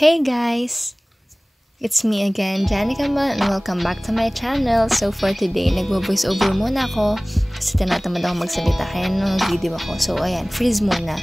Hey guys! It's me again, Janica Ma, and welcome back to my channel. So for today, nagvo-voice over muna ako kasi tinatamad ako magsalita kaya no video ako. So ayan, freeze muna.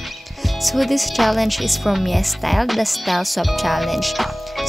So this challenge is from Yes Style, the Style Swap Challenge.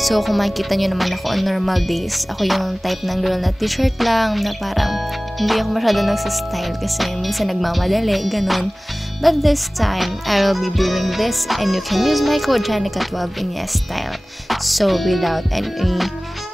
So kung makikita nyo naman ako on normal days, ako yung type ng girl na t-shirt lang, na parang hindi ako masyado nagsistyle kasi minsan nagmamadali, ganun. But this time, I will be doing this and you can use my code Janica12 in Yes Style. So without any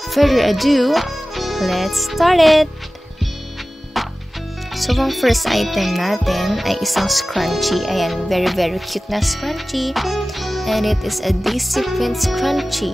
further ado, let's start it! So, ang first item natin ay isang scrunchie. Ayan, very very cute na scrunchie. And it is a Daisy print scrunchie.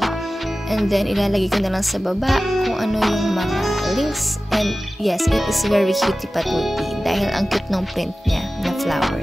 And then, ilalagay ko na lang sa baba kung ano yung mga links. And yes, it is very cutie patuti dahil ang cute ng print niya na flower.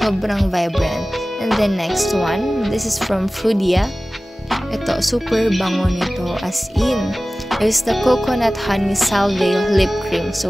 Sobrang vibrant. And then next one, this is from Frudia. Ito, super bango nito as in. There's the coconut honey salve lip cream. So,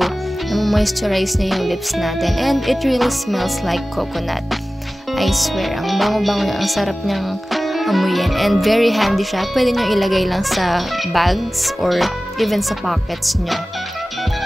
moisturize na yung lips natin. And it really smells like coconut. I swear, ang bango-bango niya. Ang sarap niyang amuyin. And very handy siya. Pwede nyo ilagay lang sa bags or even sa pockets nyo.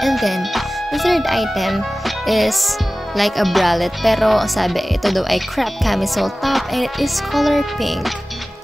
And then, the third item is like a bralette. Pero sabi, ito daw ay crop camisole top and it is color pink.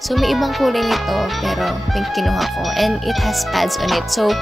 So, may ibang kulay nito, pero pink kinuha ko. And it has pads on it. So,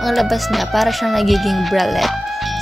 ang labas niya, para siyang nagiging bralette.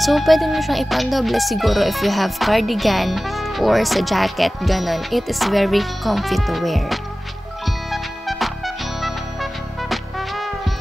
So, pwede mo siyang ipandoble siguro if you have cardigan or sa jacket, ganon. It is very comfy to wear.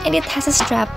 And it has a strap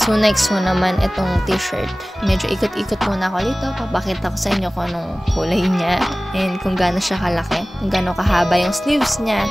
So, next one naman, itong t-shirt. Medyo ikot-ikot muna ako dito. Papakita ko sa inyo kung anong kulay niya and kung gaano siya kalaki. Kung gaano kahaba yung sleeves niya.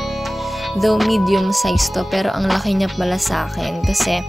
Though medium size to, pero ang laki niya pala sa akin kasi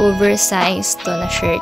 oversized to na shirt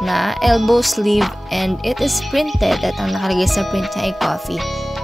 na elbow sleeve and it is printed at ang nakalagay sa print niya ay coffee.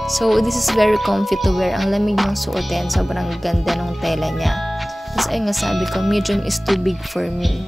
So, this is very comfy to wear. Ang lamig ng suotin. Sobrang ganda ng tela niya. Tapos, ayun nga sabi ko, medium is too big for me.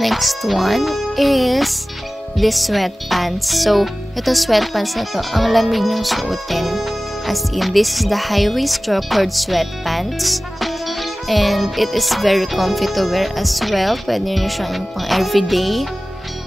Next one is this sweatpants. So, ito sweatpants na to, ang lamig niyong suotin. As in, this is the high-waist checkered sweatpants. And it is very comfy to wear as well. Pwede nyo siyang pang everyday.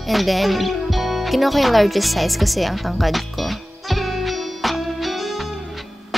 And then, kinuha ko yung largest size kasi ang tangkad ko.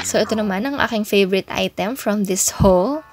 So, ito naman ang aking favorite item from this haul.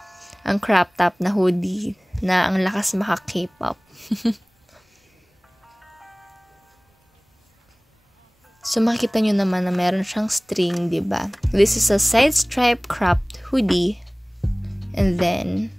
Ang crop top na hoodie na ang lakas maka-K-pop. so, makikita nyo naman na meron siyang string, ba diba? This is a side stripe cropped hoodie. And then,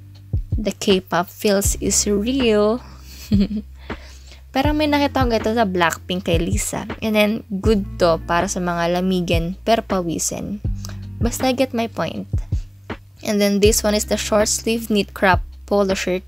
the K-pop feels is real. Parang may nakita ko ito sa Blackpink kay Lisa. And then, good to para sa mga lamigan pero pawisin. Basta get my point. And then, this one is the short sleeve knit crop polo shirt.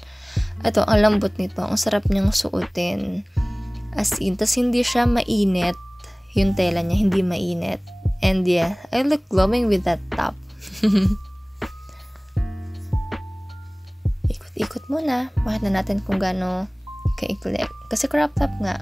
Ito, ang lambot nito. Ang sarap niyang suotin. As in, tas hindi siya mainit. Yung tela niya, hindi mainit. And yeah, I look glowing with that top. Ikot-ikot muna. Makita natin kung gaano kaikli. Kasi crop top nga.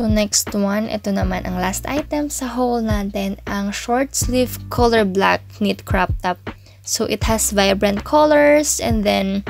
So, next one, ito naman ang last item sa haul natin, ang short sleeve color black knit crop top. So, it has vibrant colors and then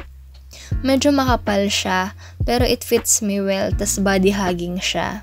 medyo makapal siya, pero it fits me well, tas body hugging siya.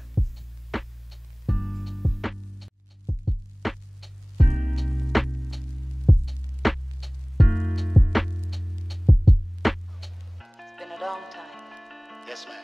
Yes, ma'am.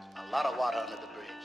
A lot of water under the bridge.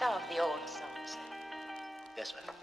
Some of the old. Yes, ma'am.